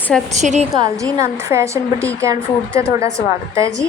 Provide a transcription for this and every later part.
ਸਤਿ ਸ਼੍ਰੀ ਅਕਾਲ ਜੀ Anant fashion boutique and food 'ਤੇ ਤੁਹਾਡਾ ਸਵਾਗਤ ਹੈ ਜੀ।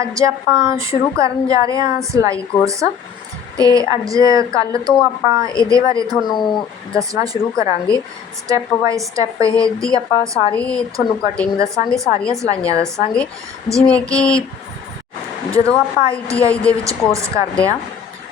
ਅੱਜ ਆਪਾਂ ਸ਼ੁਰੂ ਕਰਨ ਜਾ ਰਹੇ ਹਾਂ ਸਿਲਾਈ ਕੋਰਸ ਅਤੇ ਅੱਜ ਕੱਲ੍ਹ ਤੋਂ ਆਪਾਂ ਇਹਦੇ ਬਾਰੇ ਤੁਹਾਨੂੰ ਦੱਸਣਾ ਸ਼ੁਰੂ ਕਰਾਂਗੇ। ਸਟੈਪ ਬਾਏ ਸਟੈਪ ਇਹਦੀ ਆਪਾਂ ਸਾਰੀ ਤੁਹਾਨੂੰ ਕਟਿੰਗ ਦੱਸਾਂਗੇ, ਸਾਰੀਆਂ ਸਿਲਾਈਆਂ ਦੱਸਾਂਗੇ। ਜਿਵੇਂ ਕਿ ਜਦੋਂ ਆਪਾਂ ਆਈ ਟੀ ਆਈ ਦੇ ਵਿੱਚ ਕੋਰਸ ਕਰਦੇ ਹਾਂ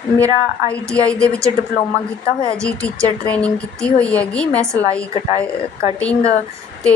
ਮੇਰਾ ਆਈ ਟੀ ਆਈ ਦੇ ਵਿੱਚ ਡਿਪਲੋਮਾ ਕੀਤਾ ਹੋਇਆ ਜੀ ਟੀਚਰ ਟ੍ਰੇਨਿੰਗ ਕੀਤੀ ਹੋਈ ਹੈਗੀ। ਮੈਂ ਸਿਲਾਈ ਕਟਾਈ ਕਟਿੰਗ ਅਤੇ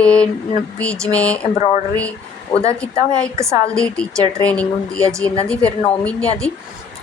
ਵੀ ਜਿਵੇਂ ਐਮਬਰੋਇਡਰੀ ਉਹਦਾ ਕੀਤਾ ਹੋਇਆ। ਇੱਕ ਸਾਲ ਦੀ ਟੀਚਰ ਟ੍ਰੇਨਿੰਗ ਹੁੰਦੀ ਹੈ ਜੀ, ਇਹਨਾਂ ਦੀ। ਫਿਰ ਨੌ ਮਹੀਨਿਆਂ ਦੀ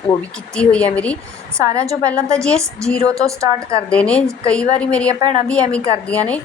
ਉਹ ਵੀ ਕੀਤੀ ਹੋਈ ਹੈ ਮੇਰੀ। ਸਾਰਿਆਂ 'ਚੋਂ ਪਹਿਲਾਂ ਤਾਂ ਜੀ, ਇਹ ਜ਼ੀਰੋ ਤੋਂ ਸਟਾਰਟ ਕਰਦੇ ਨੇ। ਕਈ ਵਾਰੀ ਮੇਰੀਆਂ ਭੈਣਾਂ ਵੀ ਐਵੇਂ ਕਰਦੀਆਂ ਨੇ।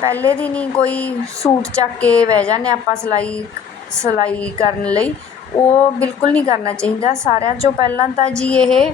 ਪਹਿਲੇ ਦਿਨ ਹੀ ਕੋਈ ਸੂਟ ਚੱਕ ਕੇ ਬਹਿ ਜਾਂਦੇ ਆਪਾਂ ਸਿਲਾਈ ਸਿਲਾਈ ਕਰਨ ਲਈ। ਉਹ ਬਿਲਕੁਲ ਨਹੀਂ ਕਰਨਾ ਚਾਹੀਦਾ। ਸਾਰਿਆਂ 'ਚੋਂ ਪਹਿਲਾਂ ਤਾਂ ਜੀ ਇਹ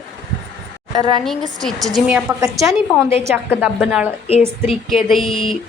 ਰਨਿੰਗ ਸਟਿਚ ਜਿਵੇਂ ਆਪਾਂ ਕੱਚਾ ਨਹੀਂ ਪਾਉਂਦੇ ਚੱਕ ਦੱਬ ਨਾਲ, ਇਸ ਤਰੀਕੇ ਦੇ ਹੀ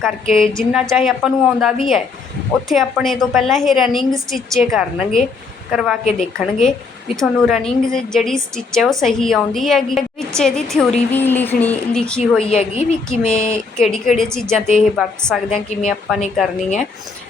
ਕਰਕੇ ਜਿੰਨਾ ਚਾਹੇ ਆਪਾਂ ਨੂੰ ਆਉਂਦਾ ਵੀ ਹੈ, ਉੱਥੇ ਆਪਣੇ ਤੋਂ ਪਹਿਲਾਂ ਇਹ ਰਨਿੰਗ ਸਟਿਚੇ ਕਰਨਗੇ, ਕਰਵਾ ਕੇ ਦੇਖਣਗੇ ਵੀ ਤੁਹਾਨੂੰ ਰਨਿੰਗ ਜਿਹੜੀ ਸਟਿਚ ਹੈ ਉਹ ਸਹੀ ਆਉਂਦੀ ਹੈਗੀ। ਵਿੱਚ ਇਹਦੀ ਥਿਊਰੀ ਵੀ ਲਿਖਣੀ, ਲਿਖੀ ਹੋਈ ਹੈਗੀ ਵੀ ਕਿਵੇਂ ਕਿਹੜੀ ਕਿਹੜੀ ਚੀਜ਼ਾਂ ਤੇ ਇਹ ਵਰਤ ਸਕਦੇ ਹਾਂ, ਕਿਵੇਂ ਆਪਾਂ ਨੇ ਕਰਨੀ ਹੈ।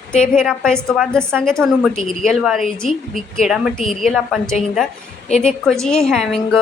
ਅਤੇ ਫਿਰ ਆਪਾਂ ਇਸ ਤੋਂ ਬਾਅਦ ਦੱਸਾਂਗੇ ਤੁਹਾਨੂੰ ਮਟੀਰੀਅਲ ਬਾਰੇ ਜੀ, ਵੀ ਕਿਹੜਾ ਮਟੀਰੀਅਲ ਆਪਾਂ ਨੂੰ ਚਾਹੀਦਾ। ਇਹ ਦੇਖੋ ਜੀ, ਇਹ ਹੈਵਿੰਗ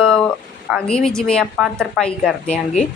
ਆ ਗਈ ਵੀ ਜਿਵੇਂ ਆਪਾਂ ਤਰਪਾਈ ਕਰ ਦਿਆਂਗੇ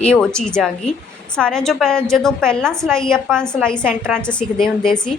ਇਹ ਉਹ ਚੀਜ਼ ਆ ਗਈ। ਸਾਰਿਆਂ 'ਚੋਂ ਪਹਿ ਜਦੋਂ ਪਹਿਲਾਂ ਸਿਲਾਈ ਆਪਾਂ ਸਿਲਾਈ ਸੈਂਟਰਾਂ 'ਚ ਸਿੱਖਦੇ ਹੁੰਦੇ ਸੀ,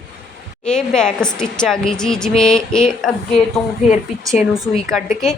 ਇਹ ਬੈਕ ਸਟਿਚ ਆ ਗਈ ਜੀ, ਜਿਵੇਂ ਇਹ ਅੱਗੇ ਤੋਂ ਫਿਰ ਪਿੱਛੇ ਨੂੰ ਸੂਈ ਕੱਢ ਕੇ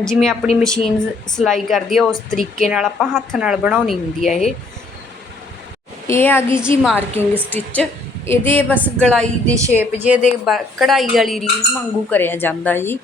ਜਿਵੇਂ ਆਪਣੀ ਮਸ਼ੀਨ ਸਿਲਾਈ ਕਰਦੀ ਆ, ਉਸ ਤਰੀਕੇ ਨਾਲ ਆਪਾਂ ਹੱਥ ਨਾਲ ਬਣਾਉਣੀ ਹੁੰਦੀ ਆ ਇਹ। ਇਹ ਆ ਗਈ ਜੀ ਮਾਰਕਿੰਗ ਸਟਿਚ ਇਹਦੇ ਬਸ ਗਲਾਈ ਦੇ ਸ਼ੇਪ ਜੇ ਜਿਹਦੇ ਕਢਾਈ ਵਾਲੀ ਰੀਲ ਵਾਂਗੂ ਕਰਿਆ ਜਾਂਦਾ ਜੀ।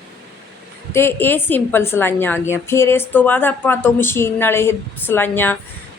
ਤੇ ਇਹ ਸਿੰਪਲ ਸਿਲਾਈਆਂ ਆ ਗਈਆਂ। ਫਿਰ ਇਸ ਤੋਂ ਬਾਅਦ ਆਪਾਂ ਤੋਂ ਮਸ਼ੀਨ ਨਾਲ ਇਹ ਸਿਲਾਈਆਂ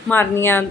ਮਾਰਨੀਆਂ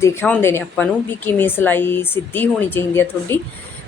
ਦਿਖਾਉਂਦੇ ਨੇ ਆਪਾਂ ਨੂੰ ਵੀ ਕਿਵੇਂ ਸਿਲਾਈ ਸਿੱਧੀ ਹੋਣੀ ਚਾਹੀਦੀ ਹੈ ਤੁਹਾਡੀ।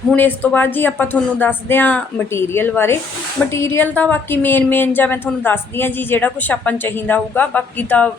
ਹੁਣ ਇਸ ਤੋਂ ਬਾਅਦ ਜੀ ਆਪਾਂ ਤੁਹਾਨੂੰ ਦੱਸਦੇ ਹਾਂ ਮਟੀਰੀਅਲ ਬਾਰੇ। ਮਟੀਰੀਅਲ ਤਾਂ ਬਾਕੀ ਮੇਨ ਮੇਨ ਜਾਂ ਮੈਂ ਤੁਹਾਨੂੰ ਦੱਸਦੀ ਹਾਂ ਜੀ, ਜਿਹੜਾ ਕੁਝ ਆਪਾਂ ਨੂੰ ਚਾਹੀਦਾ ਹੋਊਗਾ। ਬਾਕੀ ਤਾਂ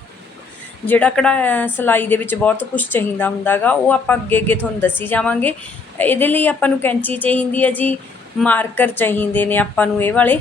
ਜਿਹੜਾ ਕਢਾ, ਸਿਲਾਈ ਦੇ ਵਿੱਚ ਬਹੁਤ ਕੁਝ ਚਾਹੀਦਾ ਹੁੰਦਾਗਾ ਉਹ ਆਪਾਂ ਅੱਗੇ ਅੱਗੇ ਤੁਹਾਨੂੰ ਦੱਸੀ ਜਾਵਾਂਗੇ। ਇਹਦੇ ਲਈ ਆਪਾਂ ਨੂੰ ਕੈਂਚੀ ਚਾਹੀਦੀ ਹੈ ਜੀ, ਮਾਰਕਰ ਚਾਹੀਦੇ ਨੇ ਆਪਾਂ ਨੂੰ ਇਹ ਵਾਲੇ।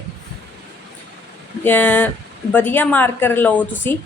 ਵਧੀਆ ਮਾਰਕਰ ਲਓ ਤੁਸੀਂ।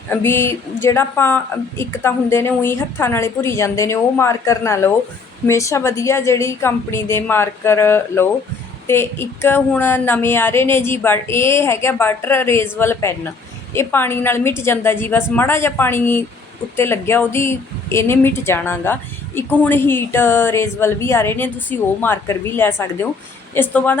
ਵੀ ਜਿਹੜਾ ਆਪਾਂ, ਇੱਕ ਤਾਂ ਹੁੰਦੇ ਨੇ ਉਹੀ ਹੱਥਾਂ ਨਾਲੇ ਭੁਰੀ ਜਾਂਦੇ ਨੇ, ਉਹ ਮਾਰਕਰ ਨਾ ਲਓ। ਹਮੇਸ਼ਾ ਵਧੀਆ ਜਿਹੜੀ ਕੰਪਨੀ ਦੇ ਮਾਰਕਰ ਲਓ। ਤੇ ਇੱਕ ਹੁਣ ਨਵੇਂ ਆ ਰਹੇ ਨੇ ਜੀ ਬਟ ਇਹ ਹੈਗਾ ਵਾਟਰ ਰੇਜ਼ਵਲ ਪੈਨ ਇਹ ਪਾਣੀ ਨਾਲ ਮਿਟ ਜਾਂਦਾ ਜੀ, ਬਸ ਮਾੜਾ ਜਿਹਾ ਪਾਣੀ ਉੱਤੇ ਲੱਗਿਆ ਉਹਦੀ, ਇਹਨੇ ਮਿਟ ਜਾਣਾਗਾ। ਇੱਕ ਹੁਣ ਹੀਟ ਰੇਜ਼ਵਲ ਵੀ ਆ ਰਹੇ ਨੇ, ਤੁਸੀਂ ਉਹ ਮਾਰਕਰ ਵੀ ਲੈ ਸਕਦੇ ਹੋ। ਇਸ ਤੋਂ ਬਾਅਦ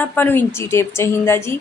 ਆਪਾਂ ਨੂੰ ਇੰਚੀ ਟੇਪ ਚਾਹੀਦਾ ਜੀ।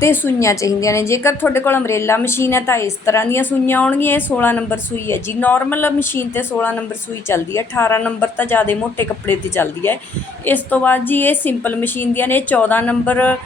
ਤੇ ਸੂਈਆਂ ਚਾਹੀਦੀਆਂ ਨੇ। ਜੇਕਰ ਤੁਹਾਡੇ ਕੋਲ ਅਮਰੇਲਾ ਮਸ਼ੀਨ ਹੈ ਤਾਂ ਇਸ ਤਰ੍ਹਾਂ ਦੀਆਂ ਸੂਈਆਂ ਆਉਣਗੀਆਂ। ਇਹ 16 ਨੰਬਰ ਸੂਈ ਹੈ ਜੀ। ਨਾਰਮਲ ਮਸ਼ੀਨ ਤੇ 16 ਨੰਬਰ ਸੂਈ ਚੱਲਦੀ ਹੈ। 18 ਨੰਬਰ ਤਾਂ ਜ਼ਿਆਦਾ ਮੋਟੇ ਕੱਪੜੇ ਤੇ ਚੱਲਦੀ ਹੈ। ਇਸ ਤੋਂ ਬਾਅਦ ਜੀ ਇਹ ਸਿੰਪਲ ਮਸ਼ੀਨ ਦੀਆਂ ਨੇ। 14 ਨੰਬਰ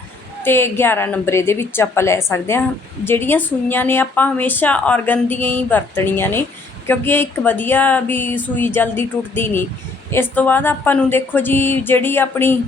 ਅਤੇ 11 ਨੰਬਰ ਇਹਦੇ ਵਿੱਚ ਆਪਾਂ ਲੈ ਸਕਦੇ ਹਾਂ। ਜਿਹੜੀਆਂ ਸੂਈਆਂ ਨੇ, ਆਪਾਂ ਹਮੇਸ਼ਾ ਔਰਗਨ ਦੀਆਂ ਹੀ ਵਰਤਣੀਆਂ ਨੇ, ਕਿਉਂਕਿ ਇਹ ਇੱਕ ਵਧੀਆ ਵੀ ਸੂਈ ਜਲਦੀ ਟੁੱਟਦੀ ਨਹੀਂ। ਇਸ ਤੋਂ ਬਾਅਦ ਆਪਾਂ ਨੂੰ ਦੇਖੋ ਜੀ, ਜਿਹੜੀ ਆਪਣੀ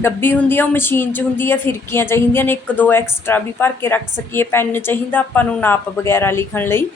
ਡੱਬੀ ਹੁੰਦੀ ਆ, ਉਹ ਮਸ਼ੀਨ 'ਚ ਹੁੰਦੀ ਆ, ਫਿਰਕੀਆਂ ਚਾਹੀਦੀਆਂ ਨੇ। ਇੱਕ ਦੋ ਐਕਸਟਰਾ ਵੀ ਭਰ ਕੇ ਰੱਖ ਸਕੀਏ, ਪੈਨ ਚਾਹੀਦਾ ਆਪਾਂ ਨੂੰ ਨਾਪ ਵਗੈਰਾ ਲਿਖਣ ਲਈ।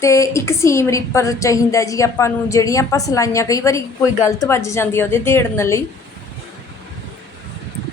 ਤੇ ਇੱਕ ਸੀਮ ਰੀਪਰ ਚਾਹੀਦਾ ਜੀ ਆਪਾਂ ਨੂੰ, ਜਿਹੜੀਆਂ ਆਪਾਂ ਸਲਾਈਆਂ ਕਈ ਵਾਰੀ ਕੋਈ ਗਲਤ ਵੱਜ ਜਾਂਦੀ ਆ ਉਹਦੇ ਦੇੜਨ ਲਈ।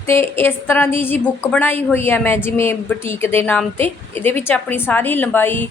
ਅਤੇ ਇਸ ਤਰ੍ਹਾਂ ਦੀ ਜੀ ਬੁੱਕ ਬਣਾਈ ਹੋਈ ਹੈ ਮੈਂ ਜਿਵੇਂ ਬੁਟੀਕ ਦੇ ਨਾਮ ਤੇ। ਇਹਦੇ ਵਿੱਚ ਆਪਣੀ ਸਾਰੀ ਲੰਬਾਈ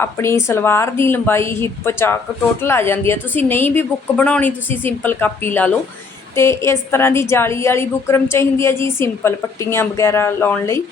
ਆਪਣੀ ਸਲਵਾਰ ਦੀ ਲੰਬਾਈ, ਹਿੱਪ, ਚਾਕ ਟੋਟਲ ਆ ਜਾਂਦੀ ਹੈ। ਤੁਸੀਂ ਨਹੀਂ ਵੀ ਬੁੱਕ ਬਣਾਉਣੀ, ਤੁਸੀਂ ਸਿੰਪਲ ਕਾਪੀ ਲਾ ਲਓ। ਅਤੇ ਇਸ ਤਰ੍ਹਾਂ ਦੀ ਜਾਲੀ ਵਾਲੀ ਬੁਕਰਮ ਚਾਹੀਦੀ ਹੈ ਜੀ ਸਿੰਪਲ ਪੱਟੀਆਂ ਵਗੈਰਾ ਲਾਉਣ ਲਈ।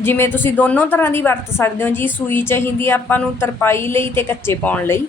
ਜਿਵੇਂ ਤੁਸੀਂ ਦੋਨੋਂ ਤਰ੍ਹਾਂ ਦੀ ਵਰਤ ਸਕਦੇ ਹੋ ਜੀ, ਸੂਈ ਚਾਹੀਦੀ ਹੈ ਆਪਾਂ ਨੂੰ ਤਰਪਾਈ ਲਈ ਅਤੇ ਕੱਚੇ ਪਾਉਣ ਲਈ।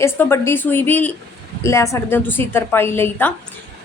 ਇਸ ਤੋਂ ਵੱਡੀ ਸੂਈ ਵੀ ਲੈ ਸਕਦੇ ਹੋ ਤੁਸੀਂ ਤਰਪਾਈ ਲਈ ਤਾਂ।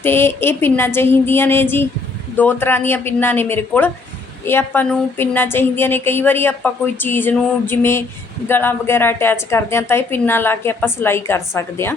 ਤੇ ਇਹ ਪਿੰਨਾਂ ਚਾਹੀਦੀਆਂ ਨੇ ਜੀ। ਦੋ ਤਰ੍ਹਾਂ ਦੀਆਂ ਪਿੰਨਾਂ ਨੇ ਮੇਰੇ ਕੋਲ। ਇਹ ਆਪਾਂ ਨੂੰ ਪਿੰਨਾਂ ਚਾਹੀਦੀਆਂ ਨੇ। ਕਈ ਵਾਰੀ ਆਪਾਂ ਕੋਈ ਚੀਜ਼ ਨੂੰ ਜਿਵੇਂ ਗਲਾ ਵਗੈਰਾ ਅਟੈਚ ਕਰਦੇ ਹਾਂ ਤਾਂ ਇਹ ਪਿੰਨਾਂ ਲਾ ਕੇ ਆਪਾਂ ਸਿਲਾਈ ਕਰ ਸਕਦੇ ਹਾਂ।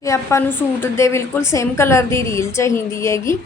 ਤੇ ਆਪਾਂ ਨੂੰ ਸੂਟ ਦੇ ਬਿਲਕੁਲ ਸੇਮ ਕਲਰ ਦੀ ਰੀਲ ਚਾਹੀਦੀ ਹੈਗੀ।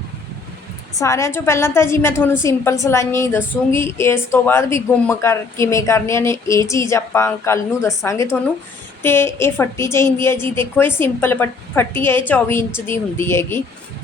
ਸਾਰਿਆਂ ਚੋਂ ਪਹਿਲਾਂ ਤਾਂ ਜੀ ਮੈਂ ਤੁਹਾਨੂੰ ਸਿੰਪਲ ਸਿਲਾਈਆਂ ਹੀ ਦੱਸੂਗੀ। ਇਸ ਤੋਂ ਬਾਅਦ ਵੀ ਗੁੰਮ ਕਰ ਕਿਵੇਂ ਕਰਨੀਆਂ ਨੇ, ਇਹ ਚੀਜ਼ ਆਪਾਂ ਕੱਲ ਨੂੰ ਦੱਸਾਂਗੇ ਤੁਹਾਨੂੰ। ਅਤੇ ਇਹ ਫੱਟੀ ਚਾਹੀਦੀ ਹੈ ਜੀ। ਦੇਖੋ, ਇਹ ਸਿੰਪਲ ਫੱਟੀ ਹੈ, ਇਹ 24 ਇੰਚ ਦੀ ਹੁੰਦੀ ਹੈਗੀ।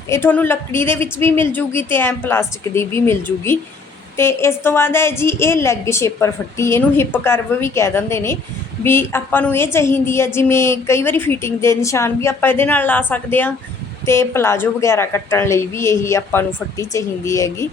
ਇਹ ਤੁਹਾਨੂੰ ਲੱਕੜੀ ਦੇ ਵਿੱਚ ਵੀ ਮਿਲ ਜੂਗੀ ਅਤੇ ਐਮ ਪਲਾਸਟਿਕ ਦੀ ਵੀ ਮਿਲ ਜੂਗੀ। ਅਤੇ ਇਸ ਤੋਂ ਬਾਅਦ ਹੈ ਜੀ, ਇਹ ਲੈਗ ਸ਼ੇਪਰ ਫੱਟੀ। ਇਹਨੂੰ ਹਿੱਪ ਕਰਵ ਵੀ ਕਹਿ ਦਿੰਦੇ ਨੇ ਵੀ ਆਪਾਂ ਨੂੰ ਇਹ ਚਾਹੀਦੀ ਹੈ, ਜਿਵੇਂ ਕਈ ਵਾਰੀ ਫਿਟਿੰਗ ਦੇ ਨਿਸ਼ਾਨ ਵੀ ਆਪਾਂ ਇਹਦੇ ਨਾਲ ਲਾ ਸਕਦੇ ਹਾਂ ਅਤੇ ਪਲਾਜੋ ਵਗੈਰਾ ਕੱਟਣ ਲਈ ਵੀ ਇਹੀ ਆਪਾਂ ਨੂੰ ਫੱਟੀ ਚਾਹੀਦੀ ਹੈਗੀ।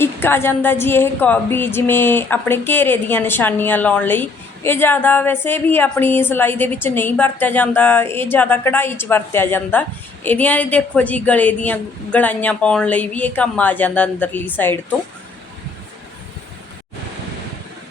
ਇੱਕ ਆ ਜਾਂਦਾ ਜੀ ਇਹ ਕੌਬੀ, ਜਿਵੇਂ ਆਪਣੇ ਘੇਰੇ ਦੀਆਂ ਨਿਸ਼ਾਨੀਆਂ ਲਾਉਣ ਲਈ। ਇਹ ਜ਼ਿਆਦਾ ਵੈਸੇ ਵੀ ਆਪਣੀ ਸਿਲਾਈ ਦੇ ਵਿੱਚ ਨਹੀਂ ਵਰਤਿਆ ਜਾਂਦਾ, ਇਹ ਜ਼ਿਆਦਾ ਕਢਾਈ 'ਚ ਵਰਤਿਆ ਜਾਂਦਾ। ਇਹਦੀਆਂ ਇਹ ਦੇਖੋ ਜੀ, ਗਲੇ ਦੀਆਂ ਗਲਾਈਆਂ ਪਾਉਣ ਲਈ ਵੀ ਇਹ ਕੰਮ ਆ ਜਾਂਦਾ ਅੰਦਰਲੀ ਸਾਈਡ ਤੋਂ।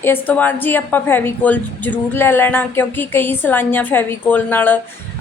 ਇਸ ਤੋਂ ਬਾਅਦ ਜੀ ਆਪਾਂ ਫੈਵੀਕੋਲ ਜ਼ਰੂਰ ਲੈ ਲੈਣਾ, ਕਿਉਂਕਿ ਕਈ ਸਿਲਾਈਆਂ ਫੈਵੀਕੋਲ ਨਾਲ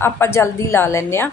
ਆਪਾਂ ਜਲਦੀ ਲਾ ਲੈਂਦੇ ਆ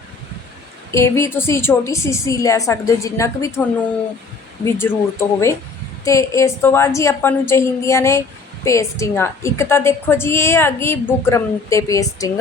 ਇਹ ਵੀ ਤੁਸੀਂ ਛੋਟੀ ਸੀਸੀ ਲੈ ਸਕਦੇ ਹੋ, ਜਿੰਨਾ ਕੁ ਵੀ ਤੁਹਾਨੂੰ ਵੀ ਜ਼ਰੂਰਤ ਹੋਵੇ। ਤੇ ਇਸ ਤੋਂ ਬਾਅਦ ਜੀ ਆਪਾਂ ਨੂੰ ਚਾਹੀਦੀਆਂ ਨੇ ਪੇਸਟਿੰਗ। ਆ ਇੱਕ ਤਾਂ ਦੇਖੋ ਜੀ, ਇਹ ਆ ਗਈ ਬੁਕਰਮ ਤੇ ਪੇਸਟਿੰਗ।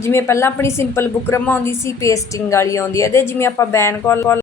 ਜਿਵੇਂ ਪਹਿਲਾਂ ਆਪਣੀ ਸਿੰਪਲ ਬੁਕਰਮ ਆਉਂਦੀ ਸੀ, ਪੇਸਟਿੰਗ ਵਾਲੀ ਆਉਂਦੀ ਹੈ ਇਹਦੇ ਜਿਵੇਂ ਆਪਾਂ ਬੈਨ ਕਾਲ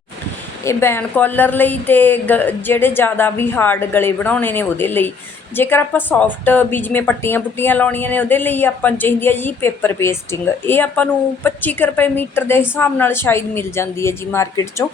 ਇਹ ਬੈਨ ਕਾਲਰ ਲਈ ਤੇ ਗ- ਜਿਹੜੇ ਜ਼ਿਆਦਾ ਵੀ ਹਾਰਡ ਗਲੇ ਬਣਾਉਣੇ ਨੇ ਉਹਦੇ ਲਈ। ਜੇਕਰ ਆਪਾਂ ਸੌਫਟ ਵੀ ਜਿਵੇਂ ਪੱਟੀਆਂ ਪੁੱਟੀਆਂ ਲਾਉਣੀਆਂ ਨੇ, ਉਹਦੇ ਲਈ ਆਪਾਂ ਨੂੰ ਚਾਹੀਦੀ ਹੈ ਜੀ ਪੇਪਰ ਪੇਸਟਿੰਗ। ਇਹ ਆਪਾਂ ਨੂੰ 25 ਕੁ ਰੁਪਏ ਮੀਟਰ ਦੇ ਹਿਸਾਬ ਨਾਲ ਸ਼ਾਇਦ ਮਿਲ ਜਾਂਦੀ ਹੈ ਜੀ ਮਾਰਕੀਟ 'ਚੋਂ।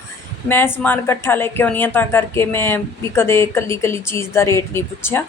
ਮੈਂ ਸਮਾਨ ਇਕੱਠਾ ਲੈ ਕੇ ਆਉਂਦੀ ਹਾਂ, ਤਾਂ ਕਰਕੇ ਮੈਂ ਵੀ ਕਦੇ ਇਕੱਲੀ ਇਕੱਲੀ ਚੀਜ਼ ਦਾ ਰੇਟ ਨਹੀਂ ਪੁੱਛਿਆ।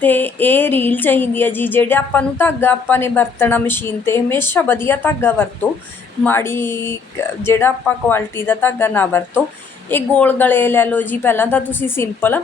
ਅਤੇ ਇਹ ਰੀਲ ਚਾਹੀਦੀ ਹੈ ਜੀ, ਜਿਹੜਾ ਆਪਾਂ ਨੂੰ ਧਾਗਾ, ਆਪਾਂ ਨੇ ਵਰਤਣਾ ਮਸ਼ੀਨ ਤੇ, ਹਮੇਸ਼ਾ ਵਧੀਆ ਧਾਗਾ ਵਰਤੋ। ਮਾੜੀ ਜਿਹੜਾ ਆਪਾਂ ਕੁਆਲਿਟੀ ਦਾ ਧਾਗਾ ਨਾ ਵਰਤੋ। ਇਹ ਗੋਲ ਗਲੇ ਲੈ ਲਓ ਜੀ, ਪਹਿਲਾਂ ਤਾਂ ਤੁਸੀਂ ਸਿੰਪਲ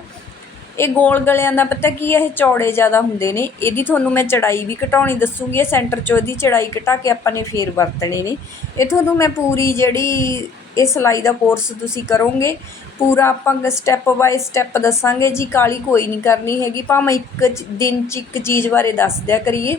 ਇਹ ਗੋਲ ਗਲਿਆਂ ਦਾ ਪਤਾ ਕੀ ਹੈ ਇਹ ਚੌੜੇ ਜ਼ਿਆਦਾ ਹੁੰਦੇ ਨੇ। ਇਹਦੀ ਤੁਹਾਨੂੰ ਮੈਂ ਚੜਾਈ ਵੀ ਘਟਾਉਣੀ ਦੱਸੂਗੀ, ਇਹ ਸੈਂਟਰ 'ਚੋਂ ਇਹਦੀ ਚੜਾਈ ਘਟਾ ਕੇ ਆਪਾਂ ਨੇ ਫੇਰ ਵਰਤਣੇ ਨੇ। ਇਹ ਤੁਹਾਨੂੰ ਮੈਂ ਪੂਰੀ ਜਿਹੜੀ ਇਹ ਸਿਲਾਈ ਦਾ ਕੋਰਸ ਤੁਸੀਂ ਕਰੋਗੇ। ਪੂਰਾ ਆਪਾਂ ਸਟੈਪ ਬਾਏ ਸਟੈਪ ਦੱਸਾਂਗੇ ਜੀ ਕਾਲੀ ਕੋਈ ਨਹੀਂ ਕਰਨੀ ਹੈਗੀ। ਭਾਵੇਂ ਇੱਕ ਦਿਨ 'ਚ ਇੱਕ ਚੀਜ਼ ਬਾਰੇ ਦੱਸ ਦਿਆ ਕਰੀਏ।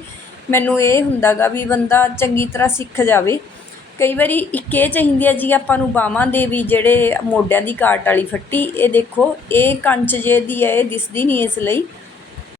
ਮੈਨੂੰ ਇਹ ਹੁੰਦਾਗਾ ਵੀ ਬੰਦਾ ਚੰਗੀ ਤਰ੍ਹਾਂ ਸਿੱਖ ਜਾਵੇ। ਕਈ ਵਾਰੀ ਇੱਕ ਇਹ ਚਾਹੀਦੀ ਹੈ ਜੀ, ਆਪਾਂ ਨੂੰ ਬਾਹਾਂ ਦੇ ਵੀ ਜਿਹੜੇ ਮੋਢਿਆਂ ਦੀ ਕਾਟ ਵਾਲੀ ਫੱਟੀ, ਇਹ ਦੇਖੋ, ਇਹ ਕੰਚ ਜੇ ਦੀ ਹੈ ਇਹ ਦਿਸਦੀ ਨਹੀਂ ਇਸ ਲਈ।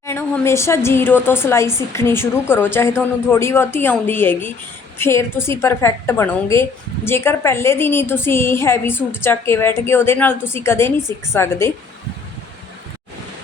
ਇਹਨੂੰ ਹਮੇਸ਼ਾ ਜ਼ੀਰੋ ਤੋਂ ਸਿਲਾਈ ਸਿੱਖਣੀ ਸ਼ੁਰੂ ਕਰੋ, ਚਾਹੇ ਤੁਹਾਨੂੰ ਥੋੜੀ ਬਹੁਤੀ ਆਉਂਦੀ ਹੈਗੀ। ਫਿਰ ਤੁਸੀਂ ਪਰਫੈਕਟ ਬਣੋਗੇ। ਜੇਕਰ ਪਹਿਲੇ ਦਿਨ ਹੀ ਤੁਸੀਂ ਹੈਵੀ ਸੂਟ ਚੱਕ ਕੇ ਬੈਠ ਗਏ, ਉਹਦੇ ਨਾਲ ਤੁਸੀਂ ਕਦੇ ਨਹੀਂ ਸਿੱਖ ਸਕਦੇ।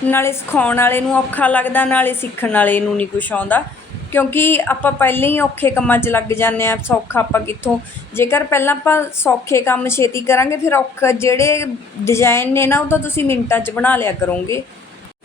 ਨਾਲੇ ਸਿਖਾਉਣ ਵਾਲੇ ਨੂੰ ਔਖਾ ਲੱਗਦਾ, ਨਾਲੇ ਸਿੱਖਣ ਵਾਲੇ ਨੂੰ ਨਹੀਂ ਕੁਛ ਆਉਂਦਾ। ਕਿਉਂਕਿ ਆਪਾਂ ਪਹਿਲਾਂ ਹੀ ਔਖੇ ਕੰਮਾਂ 'ਚ ਲੱਗ ਜਾਂਦੇ ਆ ਸੌਖਾ ਆਪਾਂ ਕਿੱਥੋਂ? ਜੇਕਰ ਪਹਿਲਾਂ ਆਪਾਂ ਸੌਖੇ ਕੰਮ ਛੇਤੀ ਕਰਾਂਗੇ, ਫਿਰ ਔਖਾ ਜਿਹੜੇ ਡਿਜ਼ਾਈਨ ਨੇ ਨਾ, ਉਹ ਤਾਂ ਤੁਸੀਂ ਮਿੰਟਾਂ 'ਚ ਬਣਾ ਲਿਆ ਕਰੋਗੇ।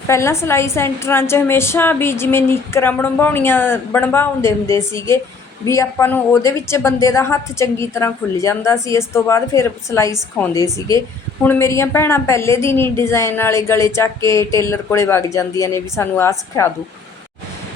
ਪਹਿਲਾਂ ਸਿਲਾਈ ਸੈਂਟਰਾਂ 'ਚ ਹਮੇਸ਼ਾ ਵੀ ਜਿਵੇਂ ਨਿੱਕਰਾਂ ਬਣਵਾਉਣੀਆਂ, ਬਣਵਾਉਂਦੇ ਹੁੰਦੇ ਸੀਗੇ। ਵੀ ਆਪਾਂ ਨੂੰ ਉਹਦੇ ਵਿੱਚ ਬੰਦੇ ਦਾ ਹੱਥ ਚੰਗੀ ਤਰ੍ਹਾਂ ਖੁੱਲ ਜਾਂਦਾ ਸੀ, ਇਸ ਤੋਂ ਬਾਅਦ ਫਿਰ ਸਿਲਾਈ ਸਿਖਾਉਂਦੇ ਸੀਗੇ। ਹੁਣ ਮੇਰੀਆਂ ਭੈਣਾਂ ਪਹਿਲੇ ਦਿਨ ਹੀ ਡਿਜ਼ਾਈਨ ਵਾਲੇ ਗਲੇ ਚੱਕ ਕੇ ਟੇਲਰ ਕੋਲੇ ਵਗ ਜਾਂਦੀਆਂ ਨੇ ਵੀ ਸਾਨੂੰ ਆਹ ਸਿਖਾ ਦਿਓ।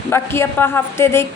ਬਾਕੀ ਆਪਾਂ ਹਫ਼ਤੇ ਦੇ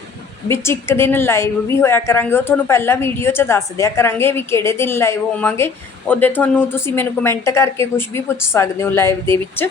ਵਿੱਚ ਇੱਕ ਦਿਨ ਲਾਈਵ ਵੀ ਹੋਇਆ ਕਰਾਂਗੇ। ਉਹ ਤੁਹਾਨੂੰ ਪਹਿਲਾਂ ਵੀਡੀਓ 'ਚ ਦੱਸ ਦਿਆ ਕਰਾਂਗੇ ਵੀ ਕਿਹੜੇ ਦਿਨ ਲਾਈਵ ਹੋਵਾਂਗੇ। ਉਹਦੇ ਤੁਹਾਨੂੰ ਤੁਸੀਂ ਮੈਨੂੰ ਕਮੈਂਟ ਕਰਕੇ ਕੁਝ ਵੀ ਪੁੱਛ ਸਕਦੇ ਹੋ ਲਾਈਵ ਦੇ ਵਿੱਚ।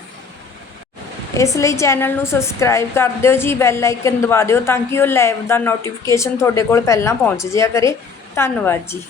ਇਸ ਲਈ ਚੈਨਲ ਨੂੰ ਸਬਸਕ੍ਰਾਈਬ ਕਰ ਦਿਓ ਜੀ, ਬੈਲ ਆਈਕਨ ਦਬਾ ਦਿਓ ਤਾਂ ਕਿ ਉਹ ਲਾਈਵ ਦਾ ਨੋਟੀਫਿਕੇਸ਼ਨ ਤੁਹਾਡੇ ਕੋਲ ਪਹਿਲਾਂ ਪਹੁੰਚ ਜਾਇਆ ਕਰੇ। ਧੰਨਵਾਦ ਜੀ।